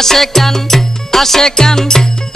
আসে কান আসে কান,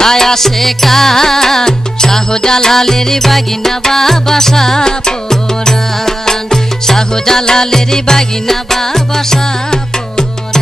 আয় আসে কান। শাহজালালের বাগিনা বাবা সাপরান। শাহজালালের বাগিনা বাবা সাপরান।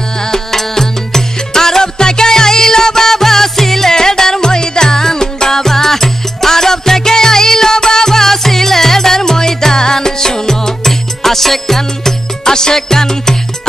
আরব থেকে আইলো বাবা সিলেটের ময়দান বাবা। আরব থেকে আইলো বাবা সিলেটের ময়দান। শুনো, আসে কান আসে কান,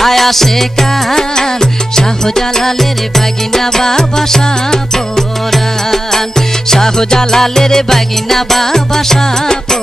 আয় আসে শাহজালালের বাগিনা বাবা সাপরান। শাহজালালের বাগিনা বাবা সাপরান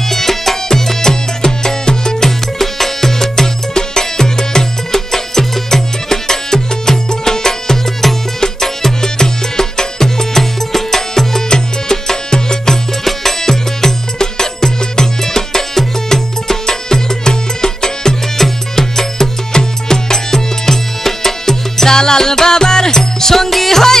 দালাল বাবার সঙ্গী হয়।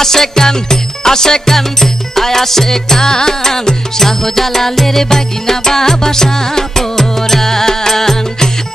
আসে কান আসে কান, আয় আসে কান। শাহজালালের বাগিনা বাবা সাপরান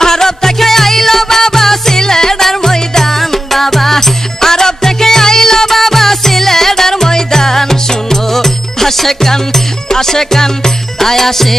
আরব থেকে আইলো বাবা সিলেটের ময়দান, বাবা। আরব থেকে আইলো বাবা সিলেটের ময়দান, শুনো। আসে কান আসে কান, আয় আসে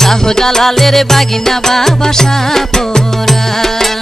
শাহজালালের বাগিনা বাবা সাপরান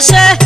hacer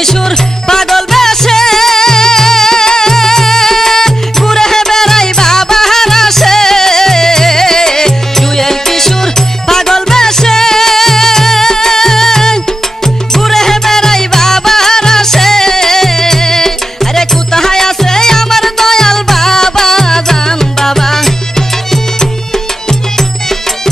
কিশোর পাগল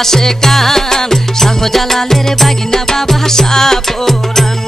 আসে কান শাহজালালের বাগিনা বাবা সাপোরান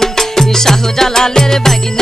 শাহজালালের বাগিনা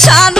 deixar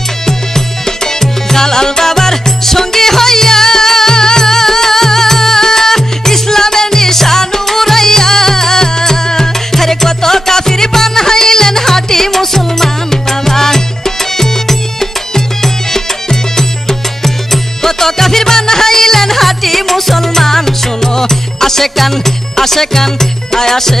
আসে কান আসে কান, আয় আসে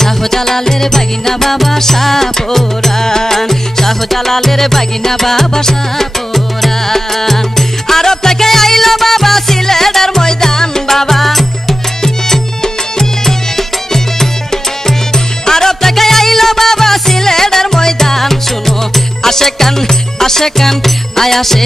শাহজালালের বাগিনা বাবা সাপোরান। শাহজালালের বাগিনা বাবা সাপোরান। আরব থেকে আইলো বাবা সিলেটের ময়দান বাবা। আরব থেকে আইলো বাবা সিলেটের ময়দান। শুনো, আসে কান আসে কান, আয় আসে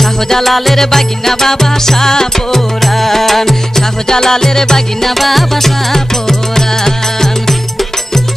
শাহজালালের বাগিনা বাবা সাপোরান। শাহজালালের বাগিনা বাবা সাপোরান।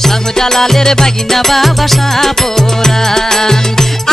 শাহজালালের বাগিনা বাবা সাপোরান।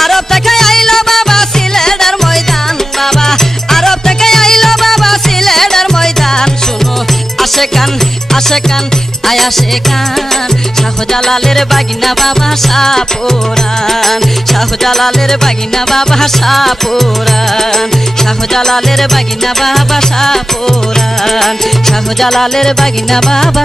আরব থেকে আইল বাবা সিলেডার ময়দান, বাবা। আরব থেকে আইল বাবা সিলেডার ময়দান। শুনো, আসে কান আসে কান আয় শেখান শাহজালালের বাগিনা বাবা সাপোরান। শাহজালালের বাগিনা বাবা সাপোরান। শাহজালালের বাগিনা বাবা সাপোরান। শাহজালালের বাগিনা বাবা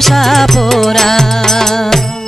সাপোরান।